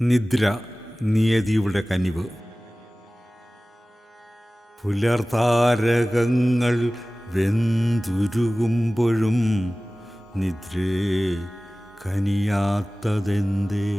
നിദ്ര നിയതിയുടെ കനിവ്. പുലർതാരകങ്ങൾ വെന്തുരുകുമ്പോഴും നിദ്രേ കനിയാത്തതെന്തേ?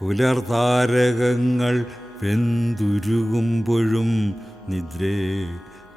പുലർതാരകങ്ങൾ വെന്തുരുകുമ്പോഴും നിദ്രേ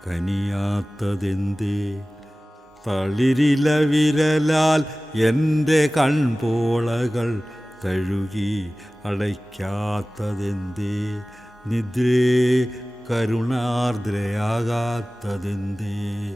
കനിയാത്തതെന്തേ? തളിരില വിരലാൽ എന്റെ കൺപോളകൾ തഴുകി അടയ്ക്കാത്തതെന്തേ? നിദ്രേ കരുണാർദ്രയാകാത്തതെന്തേ?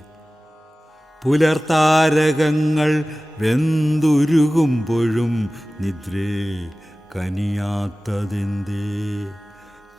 പുലർത്താരകങ്ങൾ വെന്തുരുകുമ്പോഴും നിദ്രേ കനിയാത്തതെന്തേ?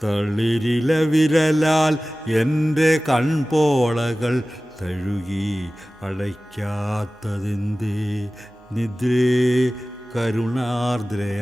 തളിരില വിരലാൽ എന്റെ കൺപോളകൾ തഴുകി അടയ്ക്കാത്തതെന്തേ? നിദ്രേ കരുണാർദ്രയാകാത്തതെന്തേ?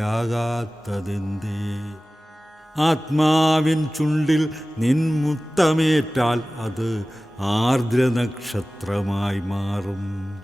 ആത്മാവിൻ ചുണ്ടിൽ നിൻമുത്തമേറ്റാൽ അത് ആർദ്ര നക്ഷത്രമായി മാറും.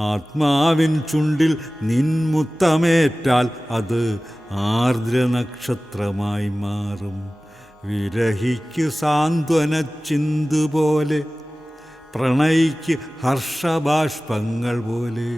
ആത്മാവിൻ ചുണ്ടിൽ നിൻമുത്തമേറ്റാൽ അത് ആർദ്ര നക്ഷത്രമായി മാറും. വിരഹിക്ക് സാന്ത്വന ചിന്തു പോലെ പ്രണയിക്ക് ഹർഷബാഷ്പങ്ങൾ പോലെ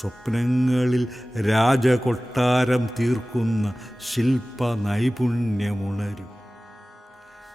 സ്വപ്നങ്ങളിൽ രാജകൊട്ടാരം തീർക്കുന്ന ശില്പ നൈപുണ്യമുണരും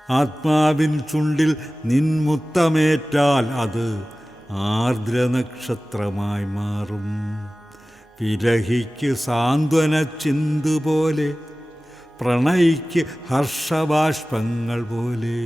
ആത്മാവിൻ ചുണ്ടിൽ നിൻമുത്തമേറ്റാൽ അത് ആർദ്ര നക്ഷത്രമായി മാറും. വിരഹിക്ക് സാന്ത്വന ചിന്തു പോലെ പ്രണയിക്ക് ഹർഷബാഷ്പങ്ങൾ പോലെ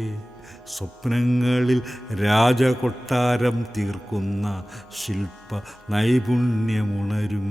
സ്വപ്നങ്ങളിൽ രാജകൊട്ടാരം തീർക്കുന്ന ശില്പ നൈപുണ്യമുണരും.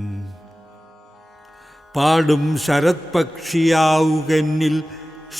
പാടും ശരത് പക്ഷിയാവുകന്നിൽ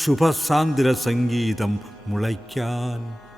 ശുഭസാന്ദ്ര സംഗീതം മുളയ്ക്കാൻ.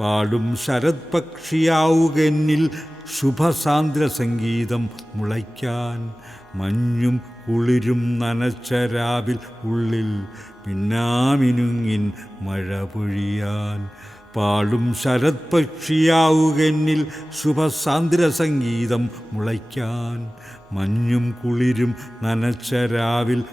പാടും ശരത് പക്ഷിയാവുകന്നിൽ ശുഭസാന്ദ്ര സംഗീതം മുളയ്ക്കാൻ. മഞ്ഞും കുളിരും നനച്ച രാവിൽ ഉള്ളിൽ പിന്നാമിനുങ്ങിൻ മഴ പൊഴിയാൻ. പാടും ശരത് പക്ഷിയാവുകന്നിൽ ശുഭസാന്ദ്ര സംഗീതം മുളയ്ക്കാൻ. മഞ്ഞും കുളിരും നനച്ച രാവിൽ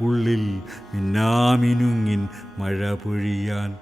ഉള്ളിൽ മിന്നാമിനുങ്ങിൻ മഴ പൊഴിയാൻ.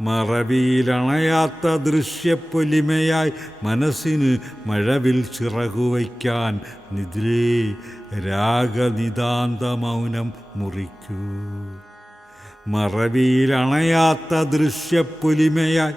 മറവിയിലണയാത്ത ദൃശ്യപ്പൊലിമയായി മനസ്സിന് മഴവിൽ ചിറകുവയ്ക്കാൻ നിദ്രേ രാഗനിതാന്ത മൗനം മുറിക്കൂ. മറവിയിലണയാത്ത ദൃശ്യപ്പൊലിമയായി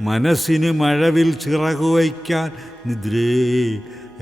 മനസ്സിന് മഴവിൽ ചിറകുവയ്ക്കാൻ നിദ്രേ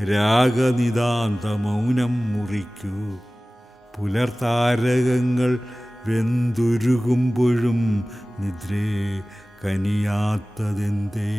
രാഗനിതാന്ത മൗനം മുറിക്കൂ. പുലർത്താരകങ്ങൾ വെന്തുരുകുമ്പോഴും നിദ്രേ കനിയാത്തതെന്തേ?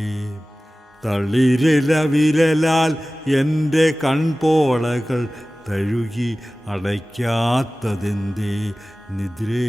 തളിരില വിരലാൽ എന്റെ കൺപോളകൾ തഴുകി അടയ്ക്കാത്തതെന്തേ? നിദ്രേ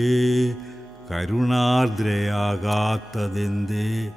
കരുണാർദ്രയാകാത്തതെന്തേ?